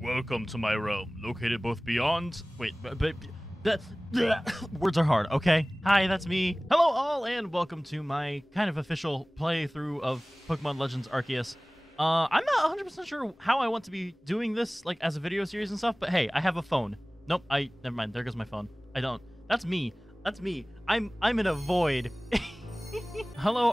Welcome to my realm, located both beyond. Wait, but, but that words are hard. Okay. Hi, that's me. Hello, all, and welcome to my kind of official playthrough of Pokemon Legends Arceus. Uh, I'm not 100% sure how I want to be doing this, like as a video series and stuff. But hey, I have a phone. Nope. I never mind. There goes my phone. I don't. That's me. That's me. I'm I'm in a void. Hello,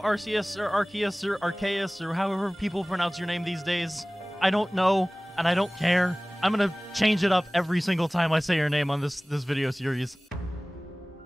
Arceus or Arceus or Arceus or however people pronounce your name these days. I don't know and I don't care. I'm gonna change it up every single time I say your name on this this video series.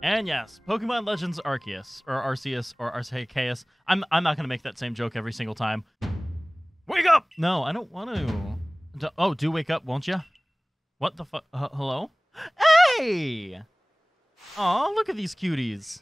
And yes, Pokemon Legends Arceus or Arceus or Arceus. I'm I'm not gonna make that same joke every single time. Wake up! No, I don't want to. Do- oh, do wake up, won't you? What the fuck? Uh, hello? Hey! Aw, look at these cuties.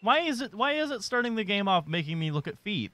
Why is it why is it starting the game off making me look at feet?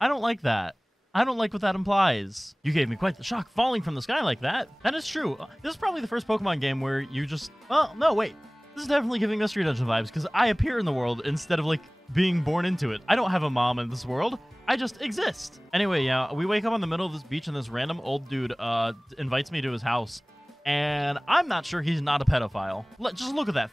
I don't like that. I don't like what that implies. You gave me quite the shock falling from the sky like that. That is true. Uh, This is probably the first Pokemon game where you just... Well, no, wait. This is definitely giving Mystery Dungeon vibes because I appear in the world instead of, like, being born into it. I don't have a mom in this world. I just exist. Anyway, yeah, we wake up on the middle of this beach and this random old dude uh, invites me to his house. And I'm not sure he's not a pedophile. Just look at that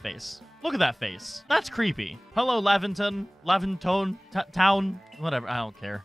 face. Look at that face. That's creepy. Hello, Laventon, Laventone, Town, whatever. I don't care.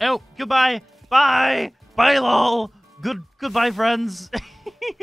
Oh, goodbye. Bye. Bye, lol. Good goodbye, friends.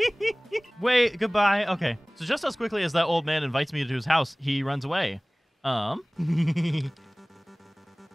Wait, goodbye. Okay. So just as quickly as that old man invites me to his house, he runs away. Um.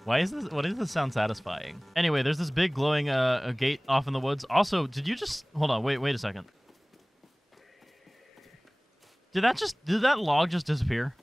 Why is this? Why does this sound satisfying? Anyway, there's this big glowing uh, gate off in the woods. Also, did you just hold on? Wait, wait a second. Did that just did that log just disappear?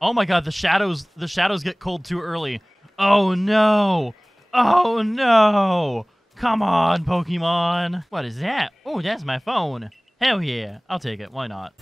Oh my god, the shadows the shadows get cold too early. Oh no! Oh no! Come on, Pokemon! What is that? Oh, that's my phone. Hell yeah, I'll take it. Why not?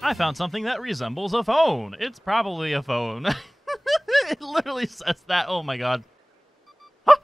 I found something that resembles a phone. It's probably a phone. it literally says that. Oh my god. Huh!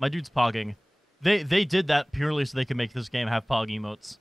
My dude's pogging. They they did that purely so they could make this game have pog emotes.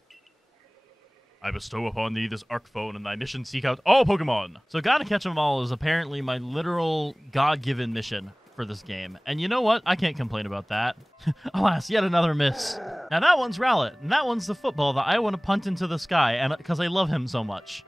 I bestow upon thee this arc phone and thy mission seek out all Pokemon. So gotta catch 'em all is apparently my literal God-given mission for this game. And you know what? I can't complain about that. Alas, yet another miss. Now that one's Rowlet, and that one's the football that I want to punt into the sky, and uh, because I love him so much.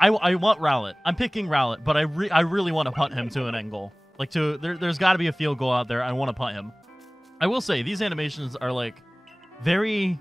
I, I want Rowlet. I'm picking Rowlet, but I re- I really want to punt him to an angle. Like to there, there's got to be a field goal out there. I want to punt him. I will say these animations are like very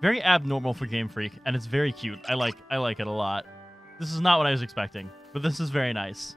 very abnormal for Game Freak, and it's very cute. I like I like it a lot. This is not what I was expecting, but this is very nice.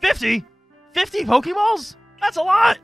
50? 50 Pokeballs? That's a lot!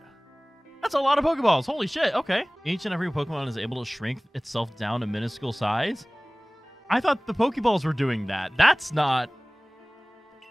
That's a lot of Pokeballs. Holy shit, okay. Each and every Pokemon is able to shrink itself down to minuscule size? I thought the Pokeballs were doing that. That's not...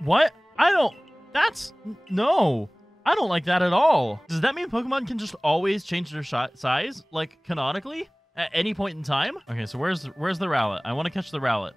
What? I don't... That's... No. I don't like that at all. Does that mean Pokemon can just always change their size? Like, canonically? At any point in time? Okay, so where's where's the Rowlet? I want to catch the Rowlet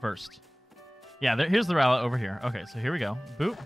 first. Yeah, there, here's the Rowlet over here. Okay, so here we go. Boop.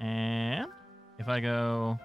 And if I go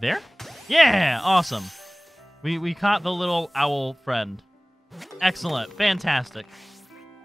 there? Yeah, awesome. We we caught the little owl friend. Excellent. Fantastic.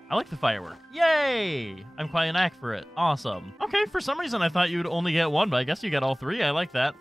I like the firework. Yay! I'm quite an act for it. Awesome. Okay, for some reason I thought you'd only get one, but I guess you get all three. I like that.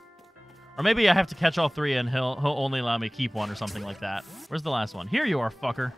Or maybe I have to catch all three and he'll he'll only allow me to keep one or something like that. Where's the last one? Here you are, fucker.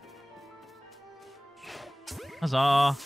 Huzzah.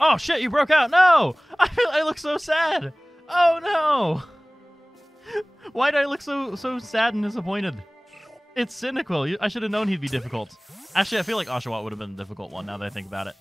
Oh shit, you broke out. No! I feel I look so sad. Oh no. Why did I look so so sad and disappointed? It's Cyndaquil. I should have known he'd be difficult. Actually, I feel like Oshawott would have been a difficult one now that I think about it.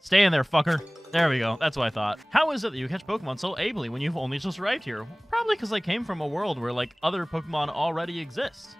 Stay in there, fucker. There we go. That's what I thought. How is it that you catch Pokemon so ably when you've only just arrived here? Probably because I came from a world where, like, other Pokemon already exist.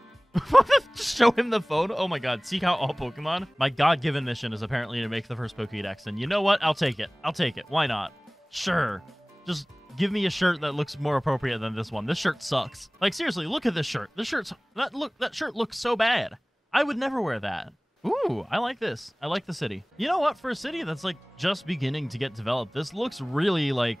just show him the phone? Oh my god, seek out all Pokemon? My god-given mission is apparently to make the first Pokédex, and you know what? I'll take it. I'll take it. Why not? Sure. Just give me a shirt that looks more appropriate than this one. This shirt sucks. Like, seriously, look at this shirt. This shirt's... That, look, that shirt looks so bad. I would never wear that. Ooh, I like this. I like the city. You know what? For a city that's like just beginning to get developed, this looks really like.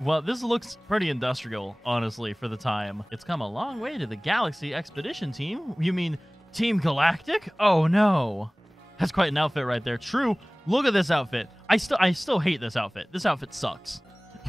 Well, this looks pretty industrial, honestly, for the time. It's come a long way to the Galaxy Expedition Team. You mean Team Galactic? Oh no. That's quite an outfit right there. True. Look at this outfit. I still I still hate this outfit. This outfit sucks.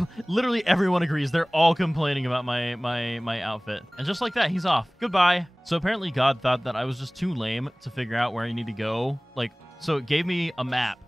Literally everyone agrees. They're all complaining about my my my outfit. And just like that, he's off. Goodbye. So apparently God thought that I was just too lame to figure out where I need to go. Like, so it gave me a map.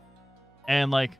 And like,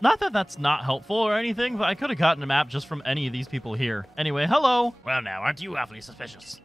not that that's not helpful or anything, but I could have gotten a map just from any of these people here. Anyway, hello. Well, now, aren't you awfully suspicious?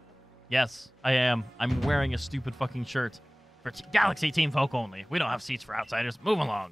Yes, I am. I'm wearing a stupid fucking shirt. For t- Galaxy Team folk only. We don't have seats for outsiders. Move along.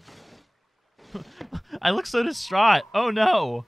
I look so distraught. Oh no.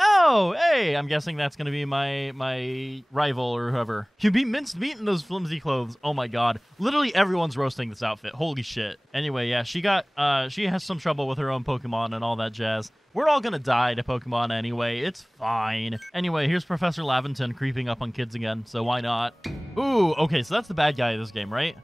Oh, hey, I'm guessing that's gonna be my my rival or whoever. You be minced meat in those flimsy clothes. Oh my god. Literally everyone's roasting this outfit. Holy shit. Anyway, yeah, she got uh she has some trouble with her own Pokemon and all that jazz. We're all gonna die to Pokemon anyway. It's fine. Anyway, here's Professor Laventon creeping up on kids again, so why not? Ooh, okay, so that's the bad guy of this game, right?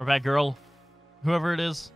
Or bad girl? Whoever it is.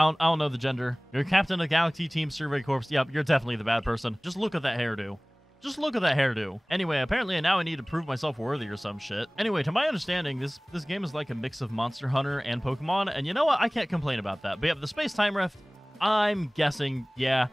I don't, I don't know the gender. You're captain of Galaxy Team Survey Corps. Yep, you're definitely the bad person. Just look at that hairdo. Just look at that hairdo. Anyway, apparently now I need to prove myself worthy or some shit. Anyway, to my understanding, this this game is like a mix of Monster Hunter and Pokemon, and you know what? I can't complain about that. But yeah, the Space Time Rift, I'm guessing, yeah,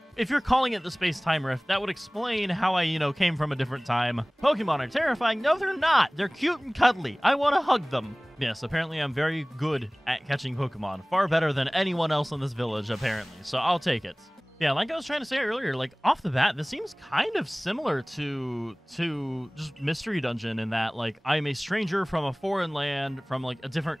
if you're calling it the space time rift, that would explain how I, you know, came from a different time. Pokemon are terrifying. No, they're not. They're cute and cuddly. I want to hug them. Yes, apparently I'm very good at catching Pokemon. Far better than anyone else in this village, apparently. So I'll take it. Yeah, like I was trying to say earlier, like off the bat, this seems kind of similar to to just Mystery Dungeon in that like I'm a stranger from a foreign land, from like a different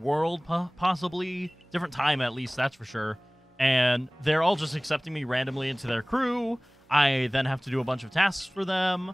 world, po- possibly different time at least, that's for sure and they're all just accepting me randomly into their crew. I then have to do a bunch of tasks for them. Uh,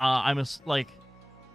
I'm a, like,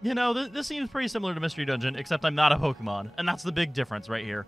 you know, th- this seems pretty similar to Mystery Dungeon, except I'm not a Pokemon, and that's the big difference right here.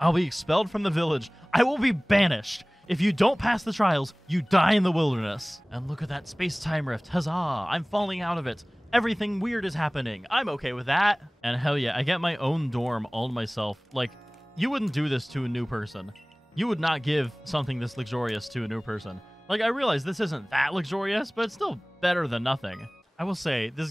I'll be expelled from the village. I will be banished. If you don't pass the trials, you die in the wilderness. And look at that space time rift. Huzzah! I'm falling out of it. Everything weird is happening. I'm okay with that. And hell yeah, I get my own dorm all to myself. Like, you wouldn't do this to a new person you would not give something this luxurious to a new person. Like, I realize this isn't that luxurious, but it's still better than nothing. I will say, this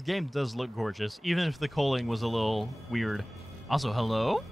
game does look gorgeous, even if the culling was a little weird. Also, hello?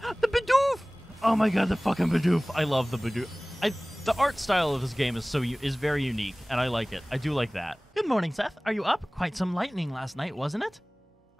The Bidoof! Oh my god, the fucking Bidoof. I love the Bidoof. I, the art style of this game is so is very unique, and I like it. I do like that. Good morning, Seth. Are you up? Quite some lightning last night, wasn't it?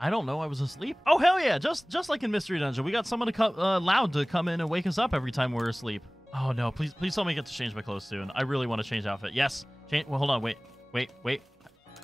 I don't know. I was asleep. Oh hell yeah! Just just like in Mystery Dungeon, we got someone to come uh, loud to come in and wake us up every time we're asleep. Oh no! Please please tell me I get to change my clothes soon. I really want to change outfit. Yes. Change. Well, hold on. Wait wait wait.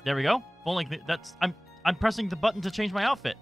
There we go. Full length. That's I'm I'm pressing the button to change my outfit.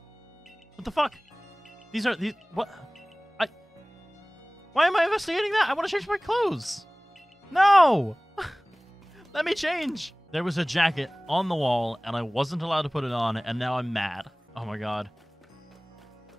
What the fuck? These are these what? I. Why am I investigating that? I want to change my clothes. No. Let me change. There was a jacket on the wall, and I wasn't allowed to put it on, and now I'm mad. Oh my god.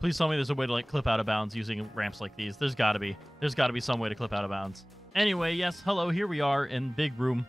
Please tell me there's a way to like clip out of bounds using ramps like these. There's gotta be. There's gotta be some way to clip out of bounds. Anyway, yes, hello, here we are in big room.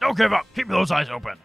Don't give up. Keep those eyes open.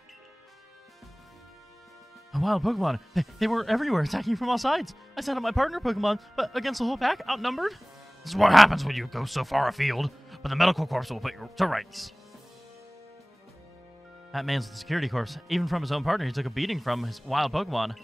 A wild Pokemon. They, they were everywhere, attacking from all sides. I sent out my partner Pokemon, but against the whole pack, outnumbered. This is what happens when you go so far afield, but the medical corps will put you to rights. That man's the security corps. Even from his own partner, he took a beating from his wild Pokemon.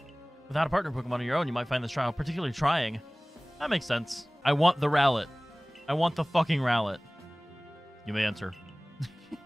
Without a partner Pokemon of your own, you might find this trial particularly trying. That makes sense. I want the Rowlet. I want the fucking Rowlet. You may enter.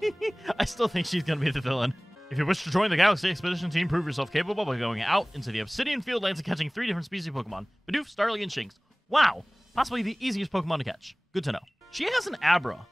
I still think she's gonna be the villain. If you wish to join the Galaxy Expedition team, prove yourself capable by going out into the Obsidian Fieldlands and catching three different species of Pokemon. Bidoof, Starly, and Shinx. Wow! Possibly the easiest Pokemon to catch. Good to know. She has an Abra.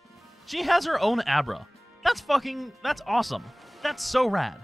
She has her own Abra. That's fucking... That's awesome. That's so rad.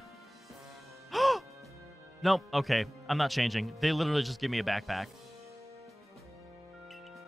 nope. Okay. I'm not changing. They literally just give me a backpack.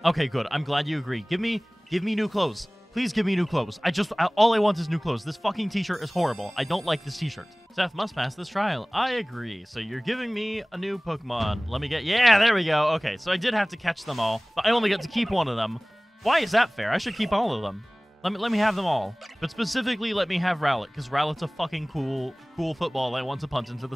Okay, good. I'm glad you agree. Give me, give me new clothes. Please give me new clothes. I just, I, all I want is new clothes. This fucking t-shirt is horrible. I don't like this t-shirt. Seth must pass this trial. I agree. So you're giving me a new Pokemon. Let me get, yeah, there we go. Okay, so I did have to catch them all, but I only get to keep one of them. Why is that fair? I should keep all of them. Let me let me have them all. But specifically, let me have Rowlet, because Rowlet's a fucking cool, cool football that wants to punt into the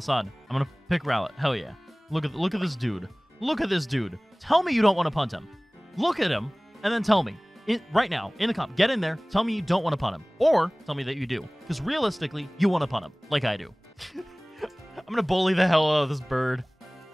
sun. I'm gonna pick Rowlet. Hell yeah. Look at look at this dude. Look at this dude. Tell me you don't want to punt him. Look at him, and then tell me. In, right now, in the comp, get in there. Tell me you don't want to punt him. Or tell me that you do. Because realistically, you want to punt him, like I do. I'm gonna bully the hell out of this bird.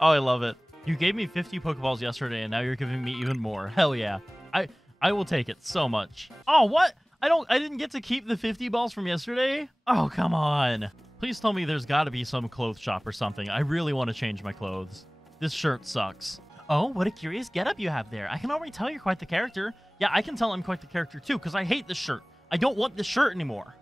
Oh, I love it. You gave me 50 Pokeballs yesterday, and now you're giving me even more. Hell yeah. I I will take it so much. Oh, what? I don't. I didn't get to keep the 50 balls from yesterday. Oh, come on. Please tell me there's got to be some clothes shop or something. I really want to change my clothes. This shirt sucks. Oh, what a curious getup you have there. I can already tell you're quite the character. Yeah, I can tell I'm quite the character too, because I hate this shirt. I don't want this shirt anymore.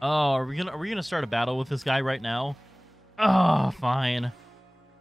Oh, are we gonna are we gonna start a battle with this guy right now? Oh, fine.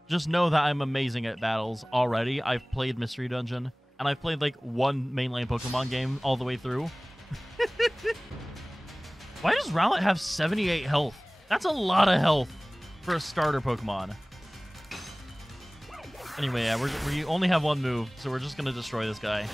Just know that I'm amazing at battles already. I've played Mystery Dungeon, and I've played like one mainline Pokemon game all the way through. Why does Rowlet have 78 health? That's a lot of health for a starter Pokemon. Anyway, yeah, we're, we only have one move, so we're just going to destroy this guy.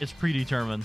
It's predetermined.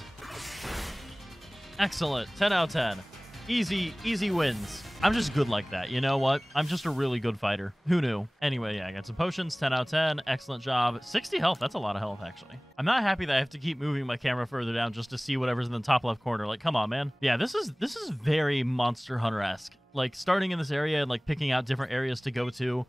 Excellent. 10 out of 10. Easy, easy wins. I'm just good like that. You know what? I'm just a really good fighter. Who knew? Anyway, yeah, I got some potions. 10 out of 10. Excellent job. 60 health. That's a lot of health, actually. I'm not happy that I have to keep moving my camera further down just to see whatever's in the top left corner. Like, come on, man. Yeah, this is this is very Monster Hunter-esque. Like, starting in this area and, like, picking out different areas to go to.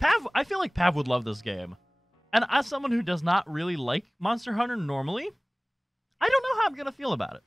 Pav, I feel like Pav would love this game. And as someone who does not really like Monster Hunter normally, I don't know how I'm going to feel about it.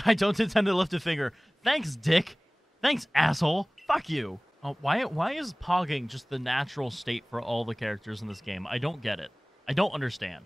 I don't intend to lift a finger. Thanks, dick. Thanks, asshole. Fuck you. Oh, why, why is pogging just the natural state for all the characters in this game? I don't get it. I don't understand.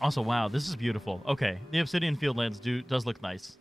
Also, wow, this is beautiful. Okay, the Obsidian Fieldlands do does look nice.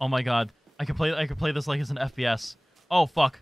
Oh my god, I could play I could play this like it's an FPS. Oh fuck.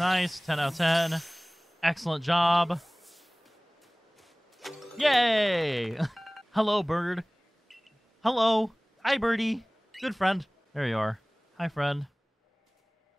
Nice. 10 out of 10. Excellent job. Yay! Hello, bird. Hello. Hi, birdie. Good friend. There you are. Hi, friend.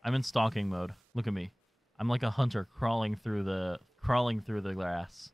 I'm in stalking mode. Look at me. I'm like a hunter crawling through the crawling through the grass.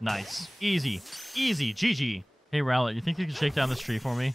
Nice. Easy. Easy. GG. Hey, Rowlet, you think you can shake down this tree for me?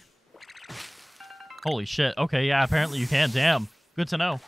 Holy shit. Okay, yeah, apparently you can. Damn. Good to know.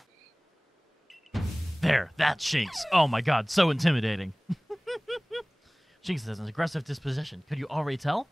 There, that's Shinx. Oh my god, so intimidating. Shinx has an aggressive disposition. Could you already tell?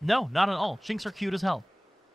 No, not at all. Shinx are cute as hell.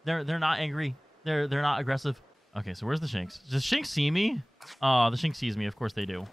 They're they're not angry. They're they're not aggressive. Okay, so where's the Shinx? Does Shinx see me? Oh, the Shinx sees me. Of course they do.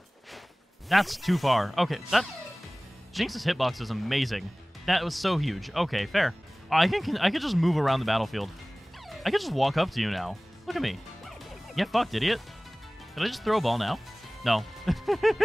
That's too far. Okay, that Shinx's hitbox is amazing. That was so huge. Okay, fair. I can I can just move around the battlefield. I can just walk up to you now. Look at me. Get fucked, idiot. Did I just throw a ball now? No.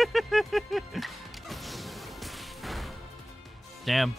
Damn.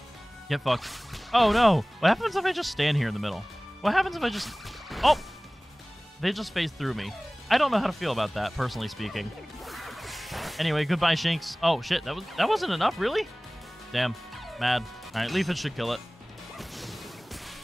Get fucked. Oh, no. What happens if I just stand here in the middle? What happens if I just... Oh! They just phased through me. I don't know how to feel about that, personally speaking. Anyway, goodbye, Shinx. Oh, shit. That was that wasn't enough, really? Damn. Mad. All right, Leafage should kill it.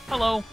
Hello.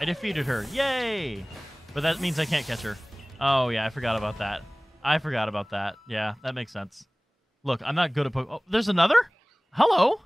I defeated her. Yay! But that means I can't catch her. Oh, yeah, I forgot about that. I forgot about that. Yeah, that makes sense. Look, I'm not good at poke. Oh, there's another? Hello?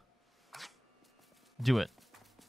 Do it.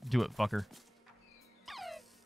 Do it, fucker.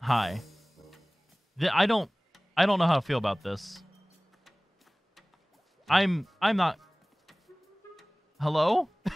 Hi. I don't... I don't know how to feel about this. I'm... I'm not... Hello?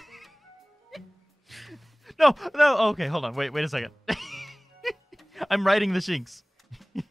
no, no, okay, hold on. Wait, wait a second. I'm writing the Shinx.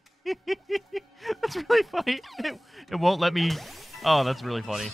that's really funny. It, it, won't let me. Oh, that's really funny.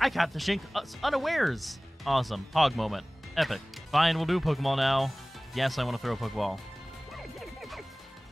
I caught the Shinx unawares. Awesome. Hog moment. Epic. Fine, we'll do a Pokeball now. Yes, I want to throw a Pokeball.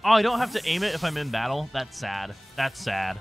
Oh, I don't have to aim it if I'm in battle? That's sad. That's sad.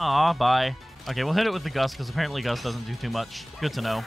Aw, bye. Okay, we'll hit it with the Gust, because apparently Gust doesn't do too much. Good to know.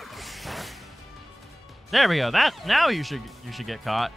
There we go. That Now you should you should get caught.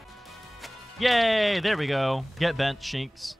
Yay! There we go. Get bent, Shinx.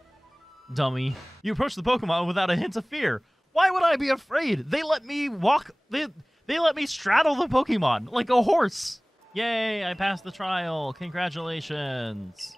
Dummy. You approach the Pokemon without a hint of fear. Why would I be afraid? They let me walk... They, they let me straddle the Pokemon like a horse. Yay, I passed the trial. Congratulations.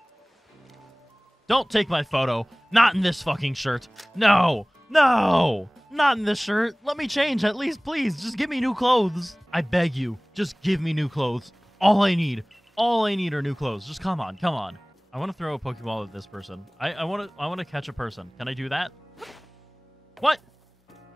Don't take my photo. Not in this fucking shirt. No. No. Not in this shirt. Let me change at least, please. Just give me new clothes. I beg you. Just give me new clothes. All I need. All I need are new clothes. Just come on. Come on. I want to throw a Pokeball at this person. I, I want to I want to catch a person. Can I do that? What?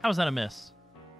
How is that a miss?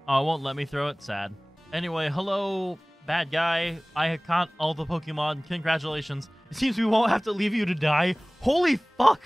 Oh, it won't let me throw it. Sad. Anyway, hello, bad guy. I caught all the Pokemon. Congratulations. It seems we won't have to leave you to die. Holy fuck!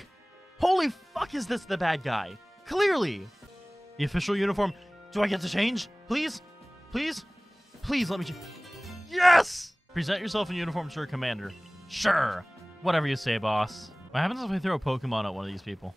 Holy fuck is this the bad guy? Clearly! The official uniform. Do I get to change? Please? Please? Please let me change. Yes! Present yourself in uniform to your commander. Sure. Whatever you say, boss. What happens if I throw a Pokemon at one of these people?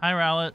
Hi, Rowlet.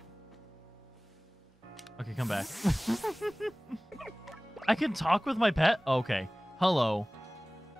Okay, come back. I can talk with my pet? Okay. Hello.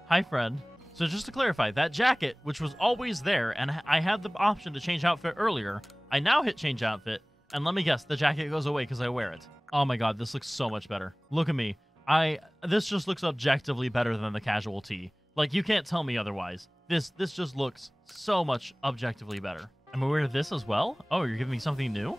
Hi, friend. So just to clarify, that jacket, which was always there, and I had the option to change outfit earlier, I now hit change outfit, and let me guess, the jacket goes away because I wear it. Oh my god, this looks so much better. Look at me. I this just looks objectively better than the casual tee. Like you can't tell me otherwise. This this just looks so much objectively better. I'm aware of this as well. Oh, you're giving me something new?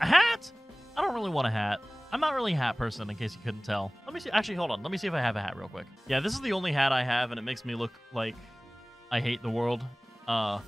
A hat? I don't really want a hat. I'm not really a hat person, in case you couldn't tell. Let me see. Actually, hold on. Let me see if I have a hat real quick. Yeah, this is the only hat I have, and it makes me look like I hate the world. Uh,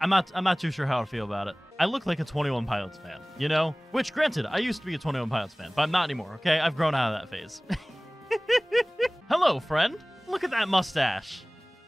I'm not. I'm not too sure how I feel about it. I look like a 21 Pilots fan, you know? Which, granted, I used to be a 21 Pilots fan, but I'm not anymore, okay? I've grown out of that phase. Hello, friend. Look at that mustache.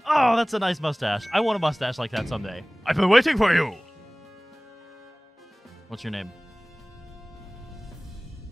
Oh, that's a nice mustache. I want a mustache like that someday. I've been waiting for you. What's your name?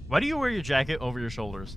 Why do you wear your jacket over your shoulders?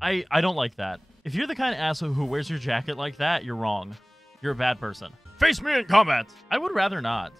I, I don't like that. If you're the kind of asshole who wears your jacket like that, you're wrong. You're a bad person. Face me in combat. I would rather not.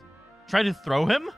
Try to throw him?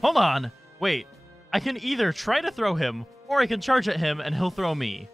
Hold on. Wait. I can either try to throw him, or I can charge at him and he'll throw me.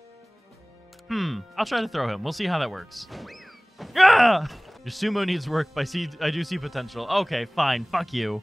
Hmm. I'll try to throw him. We'll see how that works. Ah! Your sumo needs work, but I, see, I do see potential. Okay, fine. Fuck you.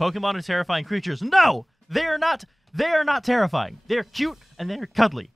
Pokemon are terrifying creatures. No! They are not. They are not terrifying. They're cute and they're cuddly.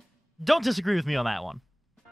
Don't disagree with me on that one.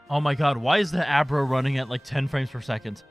Oh my god, why is the Abra running at like 10 frames per second?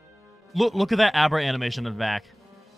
Look look at that Abra animation in the back.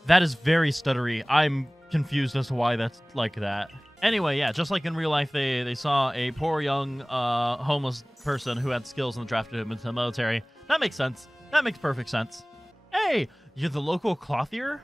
That is very stuttery. I'm confused as to why that's like that. Anyway, yeah, just like in real life, they, they saw a poor young uh, homeless person who had skills and drafted him into the military. That makes sense. That makes perfect sense. Hey, you're the local clothier?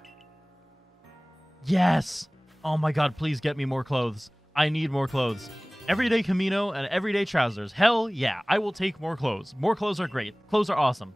Yes. Oh my god, please get me more clothes. I need more clothes. Everyday Kimono and everyday trousers. Hell yeah, I will take more clothes. More clothes are great. Clothes are awesome.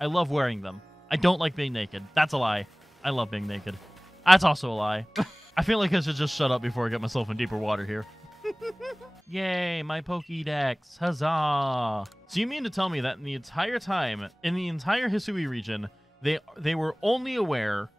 I love wearing them. I don't like being naked. That's a lie. I love being naked. That's also a lie. I feel like I should just shut up before I get myself in deeper water here. Yay, my Pokédex. Huzzah. So you mean to tell me that in the entire time, in the entire Hisui region, they they were only aware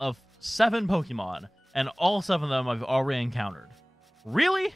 of seven Pokemon, and all seven of them I've already encountered. Really?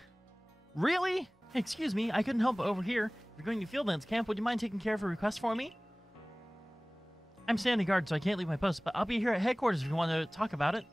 Really? Excuse me, I couldn't help but overhear. If you're going to Fieldlands Camp, would you mind taking care of a request for me? I'm standing guard, so I can't leave my post, but I'll be here at headquarters if you want to talk about it.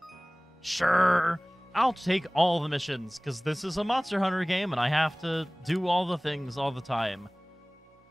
Sure. I'll take all the missions, because this is a Monster Hunter game, and I have to do all the things all the time.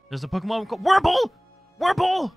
There's a Pokemon called Wurmple! Wurmple!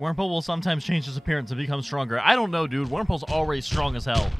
Wurmple will sometimes change his appearance and become stronger. I don't know, dude. Wurmple's already strong as hell.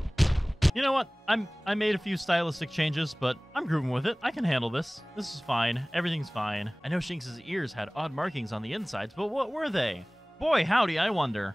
You know what? I'm I made a few stylistic changes, but I'm grooving with it. I can handle this. This is fine. Everything's fine. I know Shinx's ears had odd markings on the insides, but what were they? Boy, howdy, I wonder.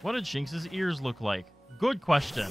What did Shinx's ears look like? Good question.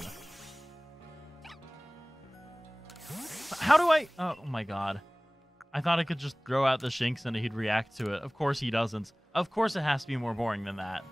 How do I... Oh, my god. I thought I could just throw out the Shinx and he'd react to it. Of course he doesn't. Of course it has to be more boring than that.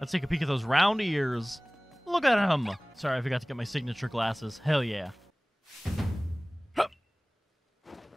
Let's take a peek at those round ears. Look at him. Sorry, I forgot to get my signature glasses. Hell yeah.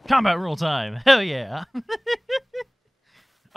Combat rule time. Hell yeah.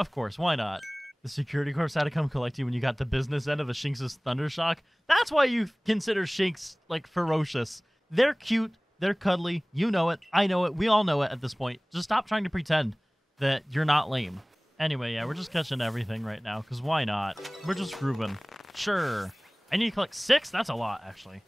of course, why not? The security corps had to come collect you when you got the business end of a Shinx's Thundershock. That's why you consider Shinx, like, ferocious. They're cute. They're cuddly. You know it. I know it. We all know it at this point. Just stop trying to pretend that you're not lame. Anyway, yeah, we're just catching everything right now, because why not? We're just grooving. Sure. I need to collect six? That's a lot, actually.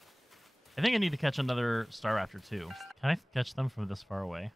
I think I need to catch another Staraptor, too. Can I catch them from this far away?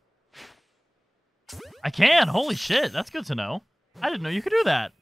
I can! Holy shit! That's good to know. I didn't know you could do that.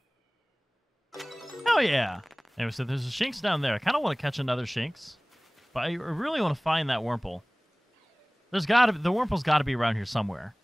Hell yeah! Anyway, so there's a Shinx down there. I kind of want to catch another Shinx, but I really want to find that Wurmple. There's got to the Wurmple's got to be around here somewhere.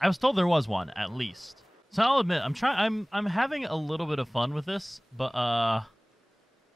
I was told there was one, at least. So I'll admit, I'm trying. I'm I'm having a little bit of fun with this, but uh,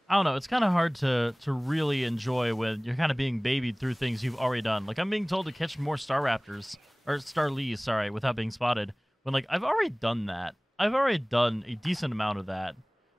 I don't know. It's kind of hard to to really enjoy when you're kind of being babied through things you've already done. Like I'm being told to catch more star raptors or starlees, sorry, without being spotted. When like I've already done that. I've already done a decent amount of that.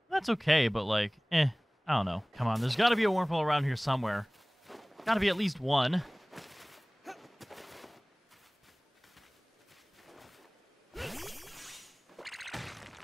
That's okay, but like, eh, I don't know. Come on, there's got to be a Wurmple around here somewhere. Got to be at least one.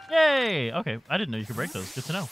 Yay! Okay, I didn't know you could break those. Good to know.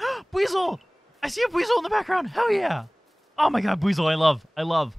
Sneasel! I see a Sneasel in the background. Hell yeah! Oh my god, Sneasel, I love. I love.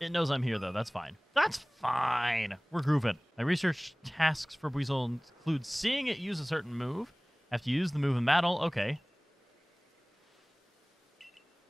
It knows I'm here, though. That's fine. That's fine. We're grooving. My research tasks for Sneasel include seeing it use a certain move. Have to use the move in battle. Okay.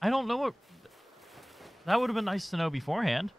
I don't know what... That would have been nice to know beforehand.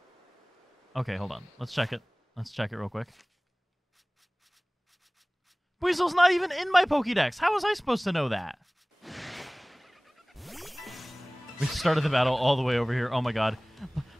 Okay, hold on. Let's check it. Let's check it real quick. Sneasel's not even in my Pokédex. How was I supposed to know that? We started the battle all the way over here. Oh my god.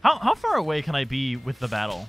How how far away can I be with the battle?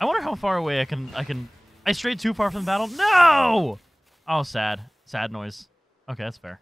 I wonder how far away I can I can I strayed too far from the battle? No! Oh sad. Sad noise. Okay, that's fair.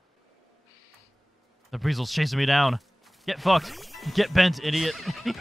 The Sneasel's chasing me down. Get fucked. Get bent, idiot.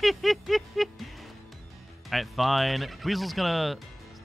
Alright, fine. Sneasel's gonna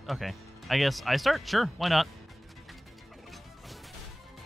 Okay. I guess I start? Sure, why not?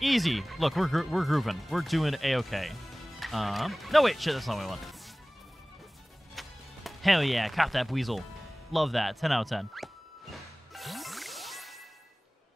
Easy. Look, we're, gro we're grooving. We're doing a-okay. Um, no, wait, shit, that's not what I want. Hell yeah, caught that Sneasel. Love that. 10 out of 10.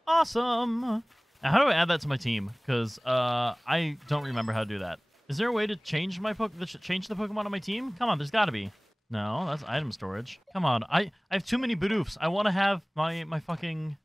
Awesome. Now, how do I add that to my team? Because uh, I don't remember how to do that. Is there a way to change my po change the Pokemon on my team? Come on, there's got to be. No, that's item storage. Come on, I I have too many Bidoofs. I want to have my my fucking.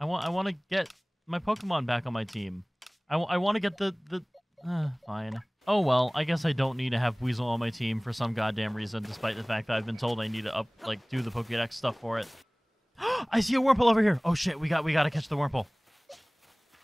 I want I want to get my Pokemon back on my team. I, I want to get the the. Uh, fine. Oh well, I guess I don't need to have Sneasel on my team for some goddamn reason, despite the fact that I've been told I need to up like do the Pokédex stuff for it. I see a Wurmple over here. Oh shit, we got we gotta catch the Wurmple.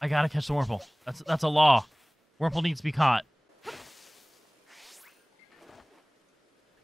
I gotta catch the Wurmple. That's that's a law. Wurmple needs to be caught.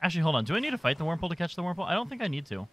Actually, hold on. Do I need to fight the Wurmple to catch the Wurmple? I don't think I need to.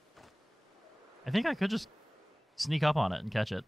I think I could just sneak up on it and catch it.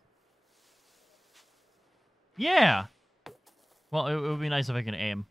Yeah. Well, it, it would be nice if I can aim.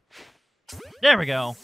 There we go.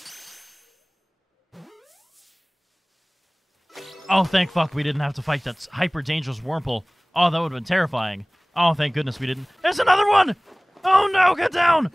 Oh, thank fuck we didn't have to fight that hyper dangerous Wurmple. Oh, that would have been terrifying. Oh, thank goodness we didn't. There's another one! Oh no, get down!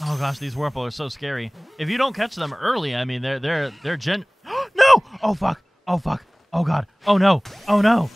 Oh gosh, these Wurmple are so scary. If you don't catch them early, I mean, they're they're they're gen. no! Oh fuck! Oh fuck! Oh god! Oh no! Oh no!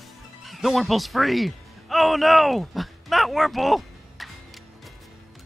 The Wurmple's free! Oh no! Not Wurmple!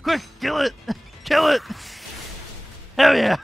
Quick, kill it! Kill it! Hell yeah!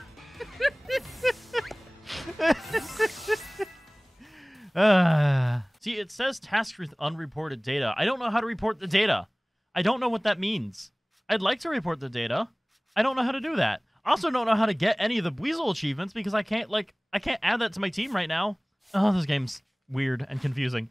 uh, see, it says task with unreported data. I don't know how to report the data. I don't know what that means. I'd like to report the data. I don't know how to do that. I also don't know how to get any of the Sneasel achievements because I can't, like, I can't add that to my team right now. Oh, this game's weird and confusing.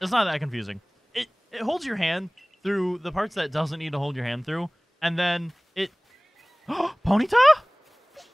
It's not that confusing. It, it holds your hand through the parts that doesn't need to hold your hand through, and then it... Ponyta?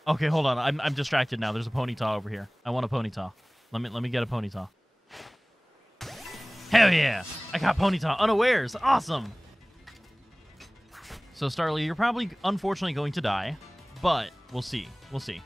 Okay, hold on. I'm, I'm distracted now. There's a Ponyta over here. I want a Ponyta. Let me let me get a Ponyta. Hell yeah! I got Ponyta unawares. Awesome! So, Starly, you're probably, unfortunately, going to die, but we'll see. We'll see.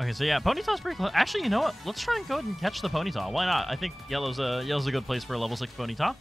Okay, so yeah, Ponyta's pretty close. Actually, you know what? Let's try and go ahead and catch the Ponyta. Why not? I think yellow's a yellow's a good place for a level six Ponyta.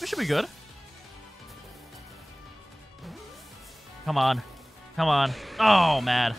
We should be good. Come on, come on. Oh, mad.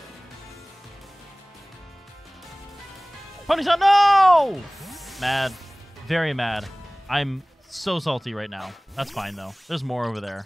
Ponyta, no! Mad, very mad. I'm so salty right now. That's fine though. There's more over there.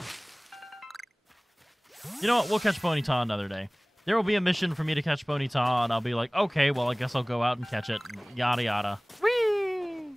You know what? We'll catch Ponyta another day. There will be a mission for me to catch Ponyta, and I'll be like, okay, well, I guess I'll go out and catch it. Yada, yada. Whee!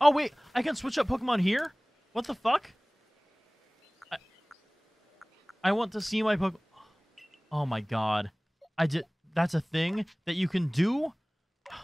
Oh, wait. I can switch up Pokemon here? What the fuck? I, I want to see my Pokemon. Oh, my God. I did... That's a thing that you can do?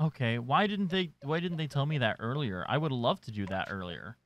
Okay, why didn't they why didn't they tell me that earlier? I would love to do that earlier.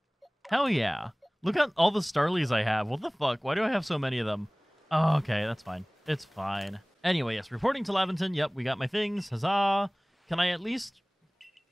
Hell yeah. Look at all the Starlies I have. What the fuck? Why do I have so many of them? Oh, okay, that's fine. It's fine. Anyway, yes, reporting to Laventon. Yep, we got my things. Huzzah. Can I at least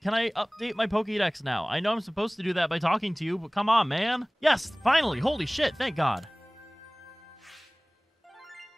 Can I update my Pokédex now? I know I'm supposed to do that by talking to you, but come on, man. Yes, finally. Holy shit, thank God.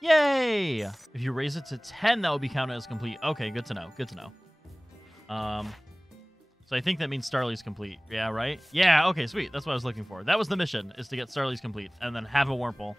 Yay! If you raise it to 10, that would be counted as complete. Okay, good to know. Good to know. Um, so I think that means Starly's complete. Yeah, right? Yeah, okay, sweet. That's what I was looking for. That was the mission, is to get Starly's complete and then have a Wurmple.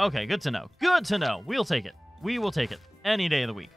Okay, good to know. Good to know. We'll take it. We will take it. Any day of the week.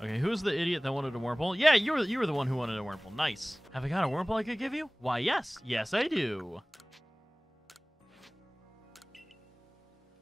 Okay, who's the idiot that wanted a Wurmple? Yeah, you were, you were the one who wanted a Wurmple. Nice. Have I got a Wurmple I could give you? Why, yes. Yes, I do.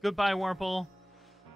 Goodbye, Wurmple.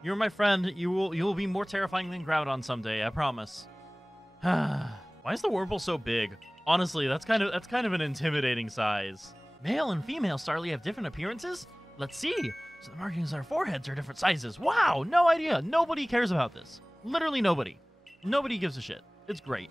You're my friend. You will you will be more terrifying than Groudon someday, I promise. Why is the Wurmple so big? Honestly, that's kind of that's kind of an intimidating size. Male and female Starly have different appearances? Let's see. So the markings on our foreheads are different sizes. Wow, no idea. Nobody cares about this. Literally nobody. Nobody gives a shit. It's great.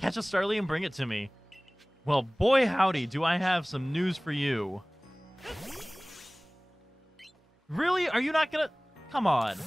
Catch a Starly and bring it to me. Well, boy howdy, do I have some news for you. Really? Are you not gonna... Come on.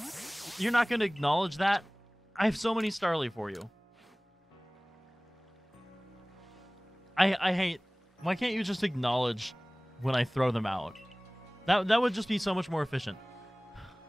You're not gonna acknowledge that? I have so many Starly for you. I I hate... Why can't you just acknowledge when I throw them out? That, that would just be so much more efficient.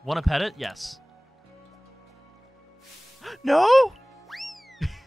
Want to pet it? Yes. No!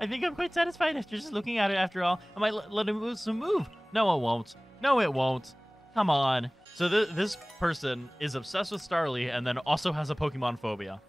I think I'm quite satisfied after just looking at it after all. I might let it move some move. No, it won't. No, it won't. Come on. So th this person is obsessed with Starly and then also has a Pokemon phobia.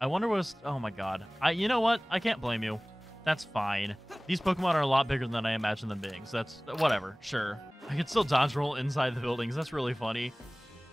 I wonder what's... Oh my god. I. You know what? I can't blame you. That's fine. These Pokemon are a lot bigger than I imagined them being, so that's... Whatever. Sure. I can still dodge roll inside the buildings. That's really funny.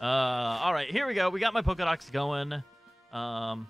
Uh, all right, here we go. We got my Pokedex going. Um,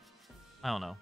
I don't know.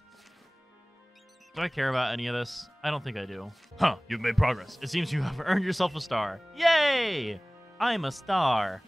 Do I care about any of this? I don't think I do. Huh, you've made progress. It seems you have earned yourself a star. Yay! I'm a star.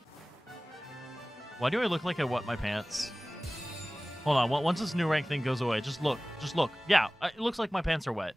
Why do I look like I wet my pants? Hold on, once this new rank thing goes away, just look. Just look. Yeah, it looks like my pants are wet.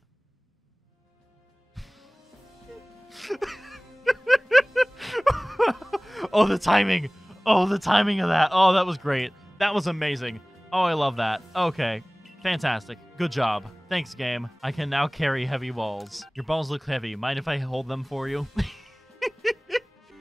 oh, the timing. Oh, the timing of that. Oh, that was great. That was amazing. Oh, I love that. Okay. Fantastic. Good job. Thanks, game. I can now carry heavy balls. Your balls look heavy. Mind if I hold them for you?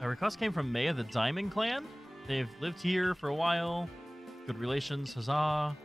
A request came from Mai of the Diamond Clan. They've lived here for a while. Good relations. Huzzah.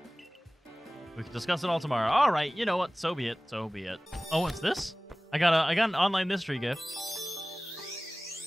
We can discuss it all tomorrow. All right. You know what? So be it. So be it. Oh, what's this? I got a I got an online mystery gift.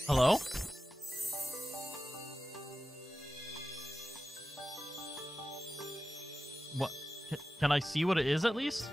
Hello? What? Can I see what it is at least?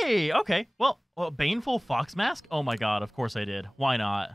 Hey, okay. Well, well, Baneful Fox Mask? Oh my god, of course I did. Why not?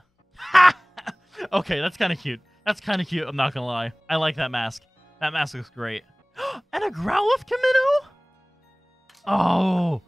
okay, that's kind of cute. That's kind of cute, I'm not gonna lie. I like that mask. That mask looks great. and a Growlithe Kimono? Oh.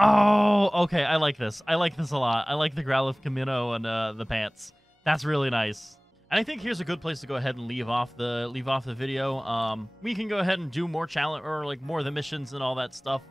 Oh, okay, I like this. I like this a lot. I like the Growlithe Kimono and uh, the pants. That's really nice. And I think here's a good place to go ahead and leave off the leave off the video. Um, we can go ahead and do more challenge or like more of the missions and all that stuff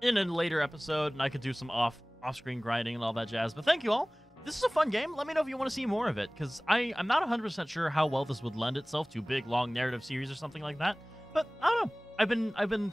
in a later episode, and I could do some off off-screen grinding and all that jazz. But thank you all. This is a fun game. Let me know if you want to see more of it, because I I'm not 100% sure how well this would lend itself to big long narrative series or something like that. But I don't know. I've been I've been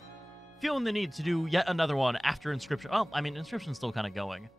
feeling the need to do yet another one after Inscryption. Well, I mean Inscryption's still kind of going.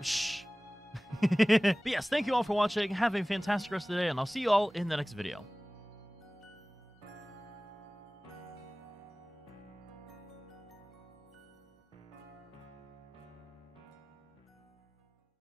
Shh. but yes, thank you all for watching. Have a fantastic rest of the day, and I'll see you all in the next video.